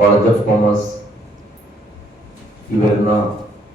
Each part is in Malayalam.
കോളേജ് ഓഫ് കോമേഴ്സ് ഈ വരുന്ന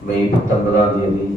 മെയ് പത്തൊൻപതാം തീയതി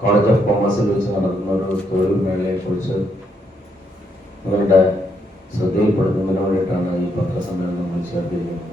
കോളേജ് ഓഫ് കോമേഴ്സിൽ വെച്ച് നടത്തുന്ന ഒരു തൊഴിൽ മേളയെ കുറിച്ച് നിങ്ങളുടെ ശ്രദ്ധയിൽപ്പെടുത്തുന്നതിന് വേണ്ടിയിട്ടാണ് ഈ പത്രസമ്മേളനം നമ്മൾ ചേർത്തിരിക്കുന്നത്.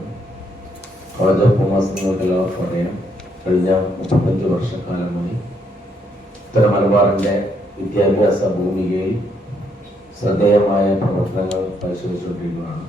കോളേജ് ഓഫ് കോമേഴ്സ് നിങ്ങൾക്ക് എല്ലാവർക്കും അറിയാം. കഴിഞ്ഞ മുപ്പത്തഞ്ച് വർഷക്കാലമായി ഉത്തര മലബാറിന്റെ വിദ്യാഭ്യാസ ഭൂമികയിൽ ശ്രദ്ധേയമായ പ്രവർത്തനങ്ങൾ കാഴ്ചവെച്ചുകൊണ്ടിരിക്കുകയാണ്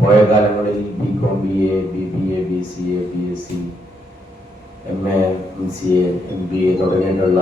പോയ കാലങ്ങളിൽ B com B A B B A B C A B S C M A M C A M B A തുടങ്ങിയിട്ടുള്ള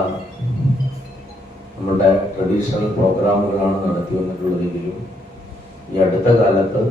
നമ്മുടെ ട്രഡീഷണൽ പ്രോഗ്രാമുകളാണ് നടത്തി വന്നിട്ടുള്ളതെങ്കിലും ഈ അടുത്ത കാലത്ത്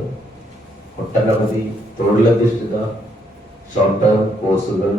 ഒട്ടനവധി തൊഴിലധിഷ്ഠിത ഷോർട്ട് ടേം കോഴ്സുകൾ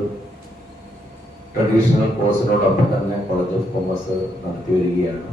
ട്രഡീഷണൽ കോഴ്സിനോടൊപ്പം തന്നെ കോളേജ് ഓഫ് കോമേഴ്സ് നടത്തി വരികയാണ്.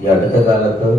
ഈ അടുത്ത കാലത്ത്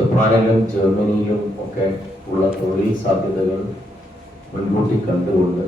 ജപ്പാനിലും ജർമ്മനിയിലും ഒക്കെ ഉള്ള തൊഴിൽ സാധ്യതകൾ മുൻകൂട്ടി കണ്ടുകൊണ്ട്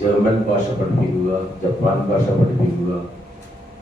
ജർമ്മൻ ഭാഷ പഠിപ്പിക്കുക ജപ്പാൻ ഭാഷ പഠിപ്പിക്കുക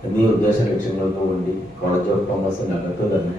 എന്നീ ഉദ്ദേശ ലക്ഷ്യങ്ങൾക്ക് വേണ്ടി കോളേജ് ഓഫ് കോമേഴ്സിനകത്ത് തന്നെ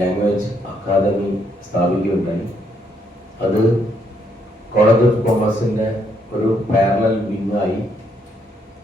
ലാംഗ്വേജ് അക്കാദമി സ്ഥാപിക്കുകയുണ്ടായി. അത് കോളേജ് ഓഫ് കോമേഴ്സിന്റെ ഒരു പാരലൽ വിങ്ങായി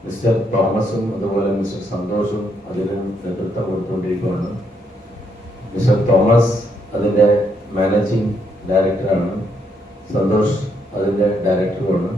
മിസ്റ്റർ തോമസും അതുപോലെ മിസ്റ്റർ സന്തോഷും അതിന് നേതൃത്വം കൊടുത്തുകൊണ്ടിരിക്കുകയാണ്. മിസ്റ്റർ തോമസ് അതിന്റെ മാനേജിംഗ് ഡയറക്ടറാണ് സന്തോഷ് അതിന്റെ ഡയറക്ടറുമാണ്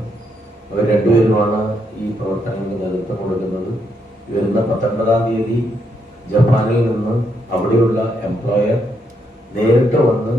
അവർ രണ്ടുപേരുമാണ് ഈ പ്രവർത്തനങ്ങൾക്ക് നേതൃത്വം കൊടുക്കുന്നത്. വരുന്ന പത്തൊൻപതാം തീയതി ജപ്പാനിൽ നിന്ന് അവിടെയുള്ള എംപ്ലോയർ നേരിട്ട് വന്ന്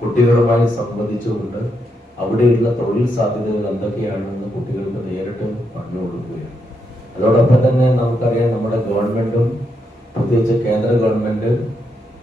കുട്ടികളുമായി സംബന്ധിച്ചുകൊണ്ട് അവിടെയുള്ള തൊഴിൽ സാധ്യതകൾ എന്തൊക്കെയാണെന്ന് കുട്ടികൾക്ക് നേരിട്ട് പറഞ്ഞു കൊടുക്കുകയാണ്. അതോടൊപ്പം തന്നെ നമുക്കറിയാം നമ്മുടെ ഗവൺമെന്റും പ്രത്യേകിച്ച് കേന്ദ്ര ഗവൺമെന്റ്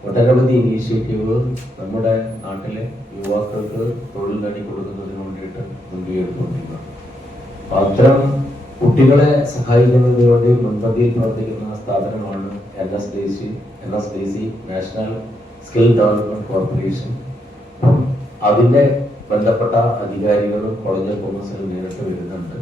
ഒട്ടനവധി ഇനീഷ്യേറ്റീവ് നമ്മുടെ നാട്ടിലെ യുവാക്കൾക്ക് തൊഴിൽ നേടി കൊടുക്കുന്നതിന് വേണ്ടിയിട്ട് മുൻകൈ എടുത്തുകൊണ്ടിരിക്കുകയാണ് അത്തരം കുട്ടികളെ സഹായിക്കുന്നതിന് വേണ്ടി മുൻപന്തിയിൽ പ്രവർത്തിക്കുന്ന സ്ഥാപനമാണ് N S D C N S D C national skill development corporation അതിന്റെ ബന്ധപ്പെട്ട അധികാരികളും കോളേജ് കോമേഴ്സിൽ നേരിട്ട് വരുന്നുണ്ട്.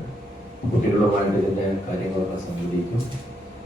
കുട്ടികളുമായിട്ട് ഇതിന്റെ കാര്യങ്ങളൊക്കെ സംവദിക്കും.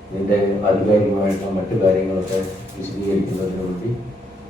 ഇതിന്റെ ആധികാരികമായിട്ടുള്ള മറ്റു കാര്യങ്ങളൊക്കെ വിശദീകരിക്കുന്നതിന് വേണ്ടി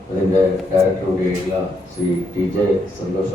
അതിന്റെ ഡയറക്ടർ കൂടിയായിട്ടുള്ള ശ്രീ ടി ജെ സന്തോഷ്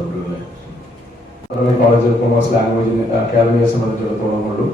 അവരുടെ കോളേജ് ഓഫ് കൊമേഴ്സ് ലാംഗ്വേജ് അക്കാദമിയെ സംബന്ധിച്ചിടത്തോളം കൊണ്ടും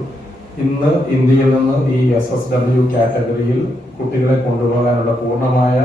ഇന്ന് ഇന്ത്യയിൽ നിന്ന് ഈ എസ് എസ് ഡബ്ല്യു കാറ്റഗറിയിൽ കുട്ടികളെ കൊണ്ടുപോകാനുള്ള പൂർണമായ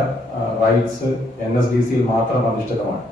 റൈറ്റ്സ് എൻ എസ് ഡി സിയിൽ മാത്രം അധിഷ്ഠിതമാണ്.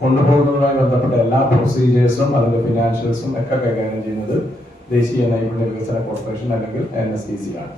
കൊണ്ടുപോകുന്നതുമായി ബന്ധപ്പെട്ട എല്ലാ പ്രൊസീജിയേഴ്സും അതിന്റെ ഫിനാൻഷ്യൽസും ഒക്കെ കൈകാര്യം ചെയ്യുന്നത് ദേശീയ നൈപുണ്യ വികസന കോർപ്പറേഷൻ അല്ലെങ്കിൽ എൻ എസ് ഡി സി ആണ്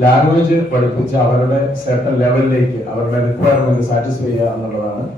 ലാംഗ്വേജ് പഠിപ്പിച്ച് അവരുടെ സെർട്ടൺ ലെവലിലേക്ക് അവരുടെ റിക്വയർമെന്റ് സാറ്റിസ്ഫൈ ചെയ്യുക എന്നുള്ളതാണ്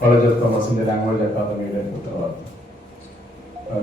കോളേജ് ഓഫ് കോമേഴ്സിന്റെ ലാംഗ്വേജ് അക്കാദമിയുടെ ഉത്തരവാദിത്വം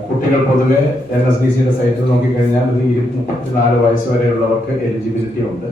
കുട്ടികൾ പൊതുവെ എൻ എസ് ഡി സിയുടെ സൈറ്റിൽ നോക്കിക്കഴിഞ്ഞാൽ ഇരു- മുപ്പത്തിനാല് വയസ്സ് വരെയുള്ളവർക്ക് എലിജിബിലിറ്റി ഉണ്ട്.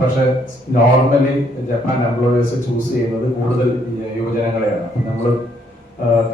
പക്ഷെ നോർമലി ജപ്പാൻ എംപ്ലോയേഴ്സ് ചൂസ് ചെയ്യുന്നത് കൂടുതൽ യുവജനങ്ങളെയാണ്. നമ്മൾ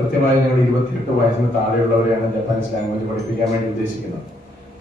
കൃത്യമായി ഞങ്ങൾ ഇരുപത്തിയെട്ട് വയസ്സിന് താഴെയുള്ളവരെയാണ് ജപ്പാനീസ് ലാംഗ്വേജ് പഠിപ്പിക്കാൻ വേണ്ടി ഉദ്ദേശിക്കുന്നത്.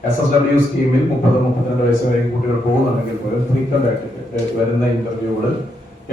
എസ് എസ് ഡബ്ല്യു സ്കീമിൽ മുപ്പത് മുപ്പത്തിരണ്ട് വയസ്സ് വരെ കുട്ടികൾ പോകുന്നുണ്ടെങ്കിൽ പോലും ഫ്രീക്വന്റ് ആയിട്ട് വരുന്ന ഇന്റർവ്യൂകൾ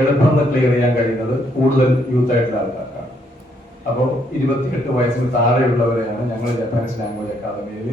എളുപ്പം ക്ലിയർ ചെയ്യാൻ കഴിയുന്നത് കൂടുതൽ യൂത്ത് ആയിട്ടുള്ള ആൾക്കാർക്കാണ്. അപ്പോൾ ഇരുപത്തിയെട്ട് വയസ്സിന് താഴെയുള്ളവരെയാണ് ഞങ്ങൾ ജപ്പാനീസ് ലാംഗ്വേജ് അക്കാദമിയിൽ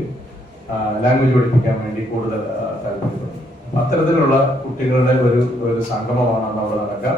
ലാംഗ്വേജ് പഠിപ്പിക്കാൻ വേണ്ടി കൂടുതൽ താല്പര്യപ്പെടുന്നത്. അപ്പം അത്തരത്തിലുള്ള കുട്ടികളുടെ ഒരു ഒരു സംഗമമാണ് അവിടെ നടക്കുക.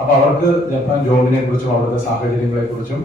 അപ്പൊ അവർക്ക് ജപ്പാൻ ജോബിനെ കുറിച്ചും അവിടുത്തെ സാഹചര്യങ്ങളെ കുറിച്ചും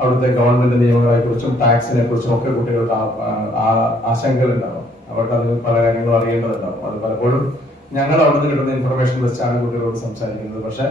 അവിടുത്തെ ഗവൺമെന്റ് നിയമങ്ങളെ കുറിച്ചും ടാക്സിനെ കുറിച്ചും ഒക്കെ കുട്ടികൾക്ക് ആശങ്കകൾ ഉണ്ടാവും അവർക്ക് അതിൽ പല കാര്യങ്ങളും അറിയേണ്ടതുണ്ടാവും. അത് പലപ്പോഴും ഞങ്ങൾ അവിടുന്ന് കിട്ടുന്ന ഇൻഫർമേഷൻ വെച്ചാണ് കുട്ടികളോട് സംസാരിക്കുന്നത്. പക്ഷെ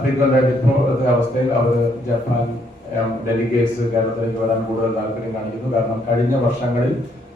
ഫ്രീക്വന്റ് ആയിട്ട് ഇപ്പോഴത്തെ അവസ്ഥയിൽ അവർ ജപ്പാൻ ഡെലിഗേറ്റ്സ് കേരളത്തിലേക്ക് വരാൻ കൂടുതൽ താല്പര്യം കാണിക്കുന്നു. കാരണം കഴിഞ്ഞ വർഷങ്ങളിൽ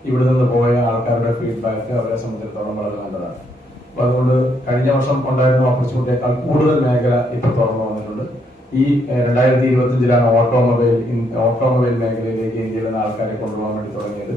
ഇവിടെ നിന്ന് പോയ ആൾക്കാരുടെ ഫീഡ്ബാക്ക് അവരെ സംബന്ധിച്ചിടത്തോളം വളരെ നല്ലതാണ്. അപ്പൊ അതുകൊണ്ട് കഴിഞ്ഞ വർഷം ഉണ്ടായിരുന്ന ഓപ്പർച്യൂണിറ്റിയേക്കാൾ കൂടുതൽ മേഖല ഇപ്പൊ തുറന്നു വന്നിട്ടുണ്ട്. ഈ രണ്ടായിരത്തി ഇരുപത്തിയഞ്ചിലാണ് ഓട്ടോമൊബൈൽ ഓട്ടോമൊബൈൽ മേഖലയിലേക്ക് ഇന്ത്യയിൽ നിന്ന് ആൾക്കാരെ കൊണ്ടുപോകാൻ വേണ്ടി തുടങ്ങിയത്.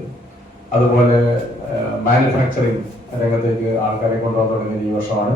അതുപോലെ മാനുഫാക്ചറിങ് രംഗത്തേക്ക് ആൾക്കാരെ കൊണ്ടുപോകാൻ തുടങ്ങിയത് ഈ വർഷമാണ്.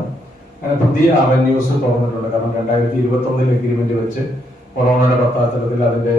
അങ്ങനെ പുതിയ അവന്യൂസ് തുറന്നിട്ടുണ്ട്. കാരണം രണ്ടായിരത്തി ഇരുപത്തി ഒന്നിൽ എഗ്രിമെന്റ് വെച്ച് കൊറോണയുടെ പശ്ചാത്തലത്തിൽ അതിന്റെ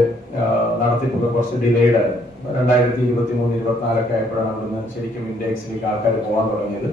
നടത്തിപ്പൊക്കെ കുറച്ച് ഡിലേഡ് ആയിരുന്നു. രണ്ടായിരത്തി ഇരുപത്തി മൂന്ന് ഇരുപത്തിനാലൊക്കെ ആയപ്പോഴാണ് അവിടുന്ന് ശരിക്കും ഇൻഡെക്സിലേക്ക് ആൾക്കാർ പോകാൻ തുടങ്ങിയത്.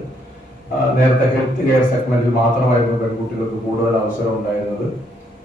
നേരത്തെ ഹെൽത്ത് കെയർ സെഗ്മെന്റിൽ മാത്രമായിരുന്നു പെൺകുട്ടികൾക്ക് കൂടുതൽ അവസരം ഉണ്ടായിരുന്നത്.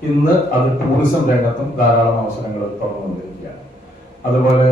ഇന്ന് അത് ടൂറിസം രംഗത്തും ധാരാളം അവസരങ്ങൾ തുറന്നു വന്നിരിക്കുകയാണ് അതുപോലെ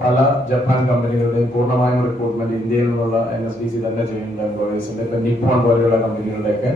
പല ജപ്പാൻ കമ്പനികളുടെയും പൂർണമായും റിക്രൂട്ട്മെന്റ് ഇന്ത്യയിൽ നിന്നുള്ള എൻ എസ് ഡി സി തന്നെ ചെയ്യുന്ന എംപ്ലോയീസിന്റെ ഇപ്പൊ നിപ്പോൺ പോലെയുള്ള കമ്പനികളുടെയൊക്കെ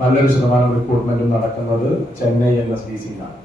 നല്ലൊരു ശതമാനം റിക്രൂട്ട്മെന്റും നടക്കുന്നത് ചെന്നൈ എൻ എസ് ഡി സിന്നാണ്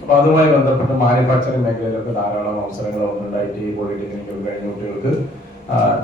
അപ്പൊ അതുമായി ബന്ധപ്പെട്ട് മാനുഫാക്ചറിംഗ് മേഖലയിലൊക്കെ ധാരാളം അവസരങ്ങൾ വന്നിട്ടുണ്ട്. ഐ ടി പോളിടെക്നിക്കൽ കഴിഞ്ഞ കുട്ടികൾക്ക്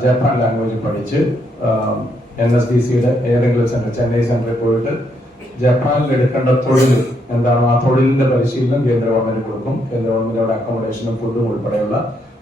ജപ്പാൻ ലാംഗ്വേജ് പഠിച്ച് എൻ എസ് ഡി സിയുടെ ഏതെങ്കിലും സെന്റർ ചെന്നൈ സെന്ററിൽ പോയിട്ട് ജപ്പാനിൽ എടുക്കേണ്ട തൊഴിൽ എന്താണ്? ആ തൊഴിലിന്റെ പരിശീലനം കേന്ദ്ര ഗവൺമെന്റ് കൊടുക്കും. കേന്ദ്ര ഗവൺമെന്റ് അവിടെ അക്കോമഡേഷനും ഫുഡും ഉൾപ്പെടെയുള്ള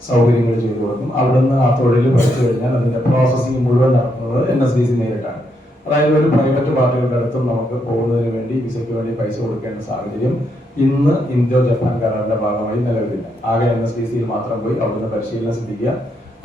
സൗകര്യങ്ങൾ ചെയ്തു കൊടുക്കും. അവിടുന്ന് ആ തൊഴിൽ പഠിച്ചു കഴിഞ്ഞാൽ അതിന്റെ പ്രോസസ്സിംഗ് മുഴുവൻ നടത്തുന്നത് എൻ എസ് ഡി സി നേരിട്ടാണ്. അതായത് ഒരു പ്രൈവറ്റ് പാർട്ടികളുടെ അടുത്തും നമുക്ക് പോകുന്നതിന് വേണ്ടി വിസയ്ക്ക് വേണ്ടി പൈസ കൊടുക്കേണ്ട സാഹചര്യം ഇന്ന് ഇന്തോ ജപ്പാൻ കരാറിന്റെ ഭാഗമായി നിലവിലില്ല. ആകെ എൻ എസ് ഡി സിയിൽ മാത്രം പോയി അവിടുന്ന് പരിശീലനം സിദ്ധിക്കുക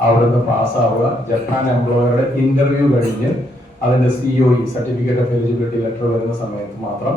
അവിടുന്ന് പാസ്സാവുക ജപ്പാൻ എംപ്ലോയറുടെ ഇന്റർവ്യൂ കഴിഞ്ഞ് അതിന്റെ CEO certificate of eligibility letter വരുന്ന സമയത്ത് മാത്രം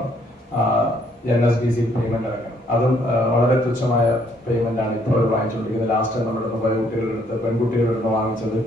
N S D C payment ഇറങ്ങണം അതും വളരെ തുച്ഛമായ പേയ്മെന്റ് ആണ് ഇപ്പോൾ വാങ്ങിച്ചുകൊണ്ടിരിക്കുന്നത്. ലാസ്റ്റ് ടൈം നമ്മുടെ അടുത്ത് കുട്ടികളുടെ അടുത്ത് പെൺകുട്ടികളുടെ അടുത്ത് വാങ്ങിച്ചത്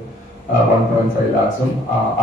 വൺ പോയിന്റ് ഫൈവ് ലാക്സും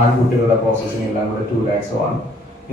ആൺകുട്ടികളുടെ പ്രോസസ്സിംഗ് എല്ലാം കൂടെ ടു ലാക്സും ആണ്.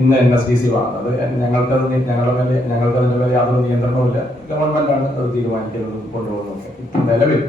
ഇന്ന് എൻ എസ് ഡി സി വാങ്ങുന്നത്. ഞങ്ങൾക്ക് അത് ഞങ്ങളുടെ മേലെ ഞങ്ങൾക്ക് അതിന്റെ മേലെ യാതൊരു നിയന്ത്രണവുമില്ല. ഗവൺമെന്റ് ആണ് അത് തീരുമാനിക്കുന്നത് കൊണ്ടുപോകുന്നത്. നിലവിൽ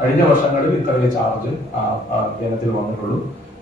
കഴിഞ്ഞ വർഷങ്ങളിൽ ഇത്രയും ചാർജ് കേന്ദ്രത്തിൽ വന്നിട്ടുള്ളൂ.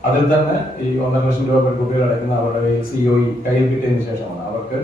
അതിൽ തന്നെ ഈ ഒന്നര ലക്ഷം രൂപ പെൺകുട്ടികൾ അടയ്ക്കുന്ന അവരുടെ കയ്യിൽ സിഒ കയ്യിൽ കിട്ടിയതിന് ശേഷമാണ്. അവർക്ക്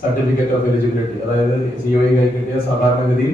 സർട്ടിഫിക്കറ്റ് ഓഫ് എലിജിബിലിറ്റി അതായത് സിഒഇ കയ്യിൽ കിട്ടിയ സാധാരണഗതിയിൽ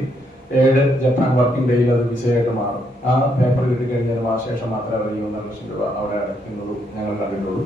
ഏഴ് ജപ്പാൻ വർക്കിംഗ് ഡേയിൽ അത് വിസയായിട്ട് മാറും. ആ പേപ്പർ കിട്ടിക്കഴിഞ്ഞതിന് ആ ശേഷം മാത്രമേ അവർ ഈ ഒന്നര ലക്ഷം രൂപ അവിടെ അടയ്ക്കുന്നുള്ളൂ ഞങ്ങൾ കണ്ടിട്ടുള്ളൂ.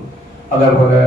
അതേപോലെ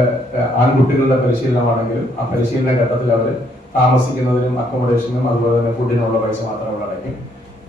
ആൺകുട്ടികളുടെ പരിശീലനമാണെങ്കിലും ആ പരിശീലന ഘട്ടത്തിൽ അവർ താമസിക്കുന്നതിനും അക്കോമഡേഷനും അതുപോലെ തന്നെ ഫുഡിനുള്ള പൈസ മാത്രം അവിടെ അടയ്ക്കും.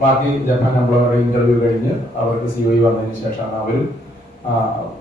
ബാക്കി ജപ്പാൻ എംപ്ലോയറുടെ ഇന്റർവ്യൂ കഴിഞ്ഞ് അവർക്ക് സി ഒ വന്നതിന് ശേഷമാണ് അവരും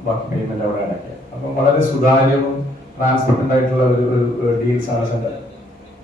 ബാക്കി പേയ്മെന്റ് അവിടെ അടയ്ക്കുക. അപ്പം വളരെ സുതാര്യവും ട്രാൻസ്പെറന്റ് ആയിട്ടുള്ള ഒരു ഡീൽസ് ആണ്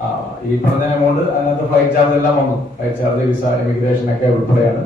ആ ഈ പറഞ്ഞ എമൗണ്ട് അതിനകത്ത് ഫ്ലൈറ്റ് ചാർജ് എല്ലാം വന്നു. ഫ്ലൈറ്റ് ചാർജ് വിസ ഇമിഗ്രേഷൻ ഒക്കെ ഉൾപ്പെടെയാണ്.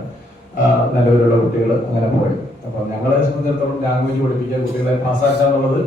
നിലവിലുള്ള കുട്ടികൾ അങ്ങനെ പോയത്. അപ്പൊ ഞങ്ങളെ സംബന്ധിച്ചിടത്തോളം ലാംഗ്വേജ് പഠിപ്പിക്കുക കുട്ടികളെ പാസ്സാക്കുക എന്നുള്ളത്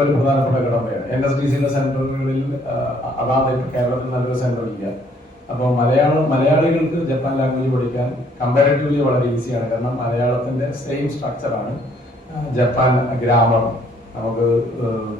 ഒരു പ്രധാനപ്പെട്ട കടമയാണ്. എൻ എസ് ഡി സിയുടെ സെന്ററുകളിൽ അതാത് കേരളത്തിൽ നല്ലൊരു സെന്റർ ഇല്ല. അപ്പോൾ മലയാളം മലയാളികൾക്ക് ജപ്പാൻ ലാംഗ്വേജ് പഠിക്കാൻ കമ്പാരിറ്റീവ്ലി വളരെ ഈസിയാണ് കാരണം മലയാളത്തിന്റെ സെയിം സ്ട്രക്ചറാണ് ജപ്പാൻ ഗ്രാമർ നമുക്ക്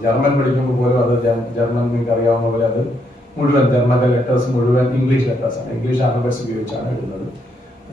ജർമ്മൻ പഠിക്കുമ്പോൾ പോലും അത് ജർമ്മൻ നിങ്ങൾക്ക് അറിയാവുന്ന പോലെ അത് മുഴുവൻ ജർമ്മന്റെ ലെറ്റേഴ്സ് മുഴുവൻ ഇംഗ്ലീഷ് ലെറ്റേഴ്സ് ആണ്. ഇംഗ്ലീഷ് ആൽഫബറ്റ്സ് ഉപയോഗിച്ചാണ് എഴുതുന്നത്.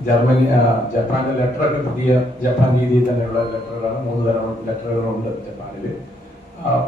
ജർമ്മനി ജപ്പാന്റെ ലെറ്റർ ഒക്കെ പുതിയ ജപ്പാൻ രീതിയിൽ തന്നെയുള്ള ലെറ്ററുകളാണ് മൂന്ന് തരം ലെറ്ററുകളുണ്ട് ജപ്പാനിൽ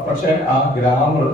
പക്ഷേ ആ ഗ്രാമർ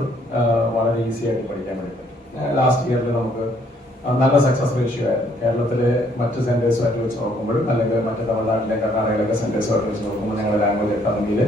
വളരെ ഈസി ആയിട്ട് പഠിക്കാൻ വേണ്ടി പറ്റും ലാസ്റ്റ് ഇയറിൽ നമുക്ക് നല്ല സക്സസ് റേഷ്യോ ആയിരുന്നു കേരളത്തിലെ മറ്റ് സെന്റേഴ്സുമായിട്ട് വെച്ച് നോക്കുമ്പോഴും അല്ലെങ്കിൽ മറ്റ് തമിഴ്നാട്ടിലെ കർണാടകയിലൊക്കെ സെന്റേഴ്സുമായിട്ട് വെച്ച് നോക്കുമ്പോൾ ഞങ്ങളുടെ ലാംഗ്വേജ് അക്കാദമിയിൽ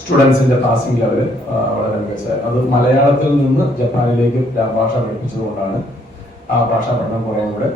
സ്റ്റുഡൻസിന്റെ പാസിംഗ് ലെവൽ വളരെ മികച്ചതായിരുന്നു. അത് മലയാളത്തിൽ നിന്ന് ജപ്പാനിലേക്ക് ഭാഷ പഠിപ്പിച്ചതുകൊണ്ടാണ് ആ ഭാഷാ പഠനം കുറേ കൂടെ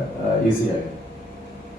ഈസി ആയത്.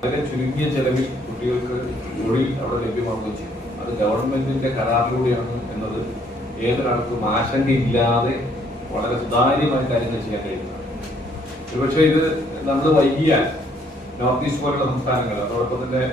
വളരെ ചുരുങ്ങിയ ചെലവിൽ കുട്ടികൾക്ക് തൊഴിൽ അവിടെ ലഭ്യമാവുകയും ചെയ്യും അത് ഗവൺമെന്റിന്റെ കരാറിലൂടെയാണ് എന്നത് ഏതൊരാൾക്കും ആശങ്കയില്ലാതെ വളരെ സുതാര്യമായ കാര്യങ്ങൾ ചെയ്യാൻ കഴിയുന്നതാണ് ഒരുപക്ഷെ ഇത് നമ്മൾ വൈകിയാൽ നോർത്ത് ഈസ്റ്റ് പോലുള്ള സംസ്ഥാനങ്ങൾ അതോടൊപ്പം തന്നെ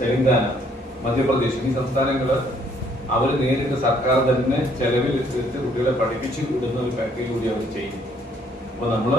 തെലങ്കാന മധ്യപ്രദേശ് ഈ സംസ്ഥാനങ്ങൾ അവർ നേരിട്ട് സർക്കാർ തന്നെ ചെലവിൽ എടുത്ത് കുട്ടികളെ പഠിപ്പിച്ച് വിടുന്ന ഒരു പാക്കേജ് കൂടി അവർ ചെയ്യും. അപ്പൊ നമ്മൾ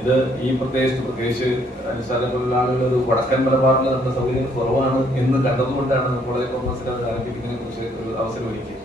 ഇത് ഈ പ്രദേശത്ത് പ്രത്യേകിച്ച് അടിസ്ഥാന തൊഴിലാളികൾ വടക്കൻ മലബാറിൽ നമ്മുടെ സൗകര്യങ്ങൾ കുറവാണ് എന്ന് കണ്ടതുകൊണ്ടാണ് കോളേജ് കോൺഗ്രസിൽ അത് ആരംഭിക്കുന്നതിനെ കുറിച്ച് ഒരു അവസരം ഒരുക്കിയത്.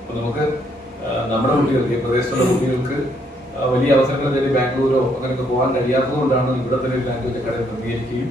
അപ്പോൾ നമുക്ക് നമ്മുടെ കുട്ടികൾക്ക് ഈ പ്രദേശത്തുള്ള കുട്ടികൾക്ക് വലിയ അവസരങ്ങൾ തേടി ബാംഗ്ലൂരോ അങ്ങനെയൊക്കെ പോകാൻ കഴിയാത്തതുകൊണ്ടാണ് ഇവിടെ തന്നെ ലാംഗ്വേജ് അക്കാദമി പ്രതികരിക്കുകയും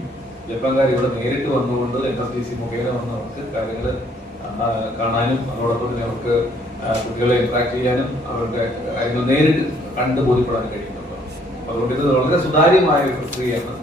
ജപ്പാൻകാർ ഇവിടെ നേരിട്ട് വന്നുകൊണ്ട് എൻ എസ് ഡി സി മുഖേന വന്ന് അവർക്ക് കാര്യങ്ങൾ കാണാനും അതോടൊപ്പം തന്നെ അവർക്ക് കുട്ടികളെ ഇന്ററാക്ട് ചെയ്യാനും അവരുടെ കാര്യങ്ങൾ നേരിട്ട് കണ്ട് ബോധ്യപ്പെടാൻ കഴിയുന്നുണ്ട്. അതുകൊണ്ട് ഇത് വളരെ സുതാര്യമായ ഒരു പ്രക്രിയയാണ്.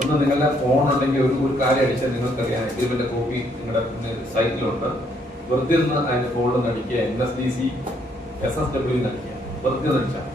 ഒന്ന് നിങ്ങളുടെ ഫോൺ ഉണ്ടെങ്കിൽ ഒരു ഒരു കാര്യം അടിച്ചാൽ നിങ്ങൾക്കറിയാം എഗ്രിമെന്റ് കോപ്പി നിങ്ങളുടെ സൈറ്റിലുണ്ട് വെറുതെ ഒന്ന് അതിന്റെ ഫോണിൽ നിന്ന് അടിക്കുക N S D C S S W അടിക്കുക വെറുതെ നടിച്ചാൽ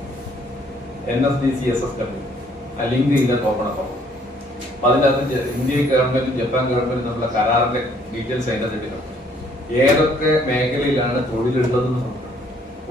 N S D C S S W അപ്പം അതിനകത്ത് ഇന്ത്യ ഗവൺമെന്റും ജപ്പാൻ ഗവൺമെന്റും തമ്മിലുള്ള കരാറിന്റെ ഡീറ്റെയിൽസ് അതിനകത്ത് എടുക്കണം ഏതൊക്കെ മേഖലയിലാണ് തൊഴിലുള്ളതെന്ന്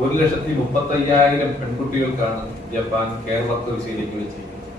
ഒരു ലക്ഷത്തി മുപ്പത്തി അയ്യായിരം പെൺകുട്ടികൾക്കാണ് ജപ്പാൻ വർക്ക് വിസയിലേക്ക് വെച്ചിരിക്കുന്നത്.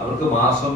അവർക്ക് മാസം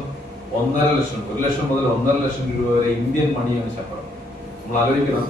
ഒന്നര ലക്ഷം ഒരു ലക്ഷം മുതൽ ഒന്നര ലക്ഷം രൂപ വരെ ഇന്ത്യൻ മണിയാണ് ശമ്പളം. നമ്മൾ ആലോചിക്കണം.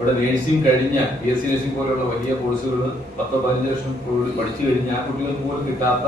ഇവിടെ നേഴ്സിംഗ് കഴിഞ്ഞ ബി എസ് സി നേഴ്സിംഗ് പോലെയുള്ള വലിയ കോഴ്സുകൾ പത്തോ പതിനഞ്ച് ലക്ഷം പഠിച്ചു കഴിഞ്ഞ ആ കുട്ടികൾക്ക് പോലും കിട്ടാത്ത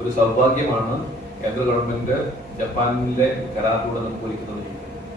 ഒരു സൗഭാഗ്യമാണ് കേന്ദ്ര ഗവൺമെന്റ് ജപ്പാനിലെ കരാറിലൂടെ നമുക്ക് ഒരുക്കുന്നത്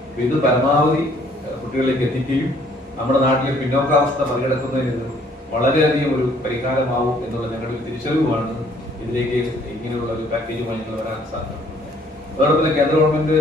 അപ്പൊ ഇത് പരമാവധി കുട്ടികളിലേക്ക് എത്തിക്കുകയും നമ്മുടെ നാട്ടിലെ പിന്നോക്കാവസ്ഥ മറികടക്കുന്നതിന് വളരെയധികം ഒരു പരിഹാരമാവും എന്നുള്ള ഞങ്ങളുടെ തിരിച്ചറിവുമാണ്. ഇതിലേക്ക് ഇങ്ങനെയുള്ള ഒരു പാക്കേജുമായി ഞങ്ങൾ വരാൻ സാധ്യത അതോടൊപ്പം തന്നെ കേന്ദ്ര ഗവൺമെന്റ്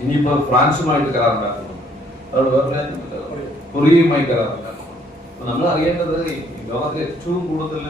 ഇനിയിപ്പോൾ ഫ്രാൻസുമായിട്ട് കരാറുണ്ടാക്കുന്നു അതുകൊണ്ട് വേറെ കൊറിയയുമായി കരാറുണ്ടാക്കുന്നു അപ്പൊ നമ്മൾ അറിയേണ്ടത് ലോകത്തിൽ ഏറ്റവും കൂടുതൽ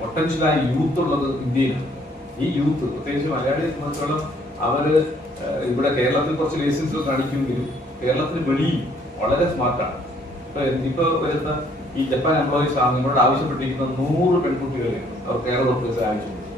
പൊട്ടൻഷ്യലായ യൂത്ത് ഉള്ളത് ഇന്ത്യയിലാണ്. ഈ യൂത്ത് പ്രത്യേകിച്ച് മലയാളിയെ സംബന്ധിച്ചോളം അവർ ഇവിടെ കേരളത്തിൽ കുറച്ച് ലൈസൻസ് കാണിക്കുമെങ്കിലും കേരളത്തിന് വെളിയിൽ വളരെ സ്മാർട്ടാണ് ഇപ്പൊ ഇപ്പൊ വരുന്ന ഈ ജപ്പാൻ എംപ്ലോയീസ് ആണ് നിങ്ങളോട് ആവശ്യപ്പെട്ടിരിക്കുന്ന നൂറ് പെൺകുട്ടികളെ അവർ കേരള വർക്കേഴ്സ് ആവശ്യപ്പെട്ടു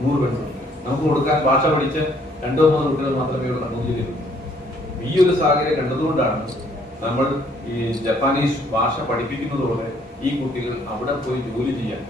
നൂറ് പെൺകുട്ടികൾ നമുക്ക് കൊടുക്കാൻ ഭാഷ പഠിച്ച് രണ്ടോ മൂന്നോ കുട്ടികൾ മാത്രമേ ഉള്ളൂ ഈ ഒരു സാഹചര്യം കണ്ടതുകൊണ്ടാണ് നമ്മൾ ഈ ജപ്പാനീസ് ഭാഷ പഠിപ്പിക്കുന്നതോടെ ഈ കുട്ടികൾ അവിടെ പോയി ജോലി ചെയ്യാൻ.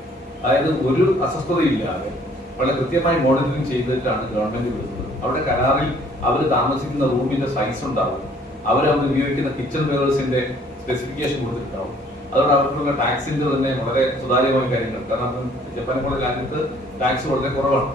അതായത് ഒരു അസ്വസ്ഥതയില്ലാതെ വളരെ കൃത്യമായി മോണിറ്ററിംഗ് ചെയ്തിട്ടാണ് ഗവൺമെന്റ് വിടുന്നത്. അവിടെ കരാറിൽ അവർ താമസിക്കുന്ന റൂമിന്റെ സൈസ് ഉണ്ടാവും. അവർ ഉപയോഗിക്കുന്ന കിച്ചൺ വേവേഴ്സിന്റെ സ്പെസിഫിക്കേഷൻ കൊടുത്തിട്ടുണ്ടാവും. അതുകൊണ്ട് അവർക്കുള്ള ടാക്സിന്റെ തന്നെ വളരെ സുതാര്യമായ കാര്യങ്ങൾ. കാരണം ജപ്പാനെ പോലെ രാജ്യത്ത് ടാക്സ് വളരെ കുറവാണ്.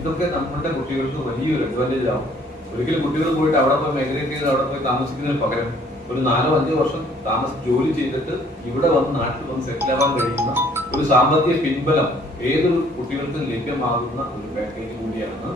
ഇതൊക്കെ നമ്മളുടെ കുട്ടികൾക്ക് വലിയൊരു അഡ്വാന്റേജ് ആവും. ഒരിക്കലും കുട്ടികൾ പോയിട്ട് അവിടെ പോയി മേഖലയ്ക്ക് അവിടെ പോയി താമസിക്കുന്നതിന് പകരം ഒരു നാലോ അഞ്ചോ വർഷം താമസ ജോലി ചെയ്തിട്ട് ഇവിടെ വന്ന് നാട്ടിൽ വന്ന് സെറ്റിൽ ആവാൻ കഴിയുന്ന ഒരു സാമ്പത്തിക പിൻബലം ഏതൊരു കുട്ടികൾക്കും ലഭ്യമാകുന്ന ഒരു പാക്കേജ് കൂടിയാണ്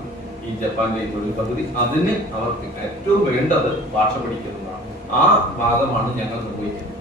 ഈ ജപ്പാന്റെ ഈ തൊഴിൽ പദ്ധതി. അതിന് അവർക്ക് ഏറ്റവും വേണ്ടത് ഭാഷ പഠിക്കുന്നതാണ്. ആ ഭാഗമാണ് ഞങ്ങൾ നിർവഹിക്കുന്നത്.